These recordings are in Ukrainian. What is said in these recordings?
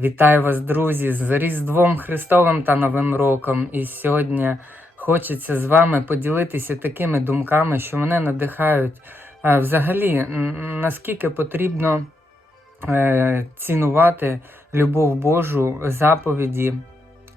Вітаю вас, друзі, з Різдвом Христовим та Новим Роком. І сьогодні хочеться з вами поділитися такими думками, що мене надихають взагалі, наскільки потрібно е, цінувати любов Божу, заповіді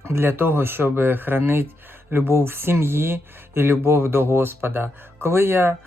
для того, щоб хранити любов в сім'ї і любов до Господа. Коли я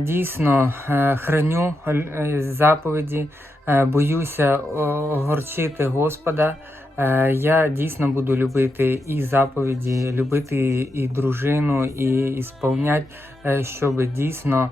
дійсно е, храню е, заповіді, е, боюся огорчити Господа, е, я дійсно буду любити і заповіді, любити і дружину, і ісполнять, е, щоб дійсно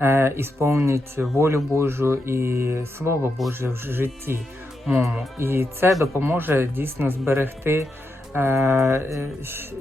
е, ісполнити волю Божу і Слово Боже в житті моєму. І це допоможе дійсно зберегти е, е,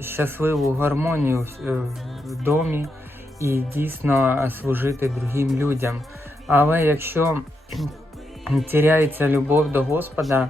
щасливу гармонію в домі і дійсно служити другим людям. Але якщо тіряється любов до Господа,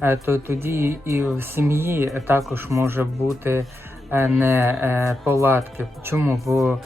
е, то тоді і в сім'ї також може бути е, не е, поладки. Чому? Бо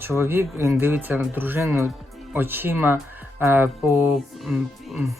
чоловік він дивиться на дружину очима по,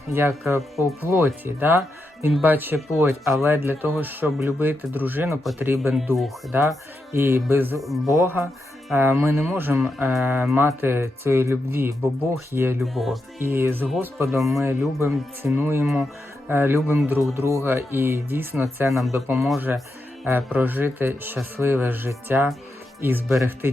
як по плоті. Да? Він бачить плоть, але для того, щоб любити дружину, потрібен дух. Да? І без Бога ми не можемо е, мати цієї любві, бо Бог є любов. І з Господом ми любимо, цінуємо, е, любимо друг друга, і дійсно це нам допоможе е, прожити щасливе життя і зберегти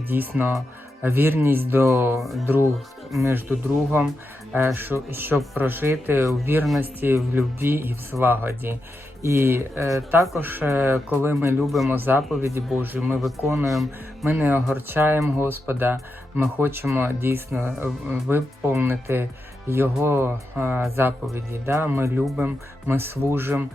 дійсно вірність до друг між другом, е, щоб прожити у вірності, в любві і в злагоді. І е, також, е, коли ми любимо заповіді Божі, ми виконуємо, ми не огорчаємо Господа, ми хочемо дійсно виповнити Його е, заповіді. Да? Ми любимо, ми служимо,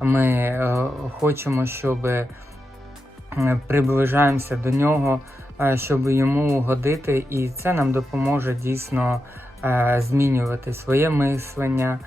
ми е, хочемо, щоб е, приближаємося до нього, е, щоб йому угодити, і це нам допоможе дійсно е, змінювати своє мислення,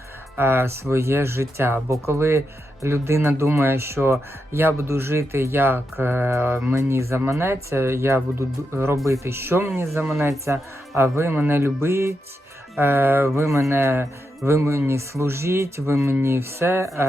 своє життя. Бо коли людина думає, що я буду жити як е, мені заманеться, я буду робити, що мені заманеться, а ви мене любіть, е, ви мене. Ви мені служіть, ви мені все, е,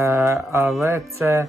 але це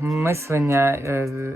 мислення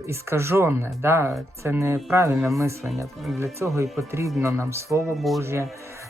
іскажене, да? це неправильне мислення. Для цього і потрібно нам Слово Боже,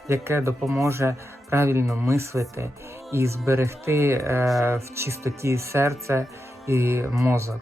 яке допоможе правильно мислити і зберегти е, в чистоті серце і мозок.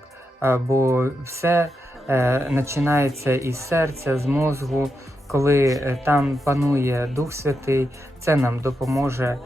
Бо все е, починається із серця, з мозгу. Коли е, там панує Дух Святий, це нам допоможе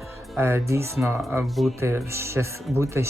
дійсно е, бути, щас, бути,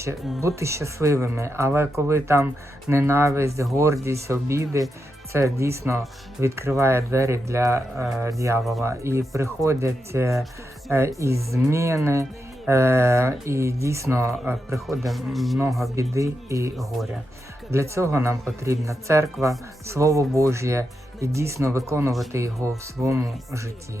бути щасливими. Але коли там ненависть, гордість, обіди, це дійсно відкриває двері для е, дьявола. І приходять е, е, і зміни, е, і дійсно е, приходить много біди і горя. Для цього нам потрібна церква, Слово Божє і дійсно виконувати його в своєму житті.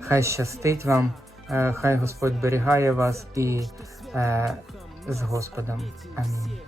Хай щастить вам, е, хай Господь берігає вас і е, з Господом. Амінь.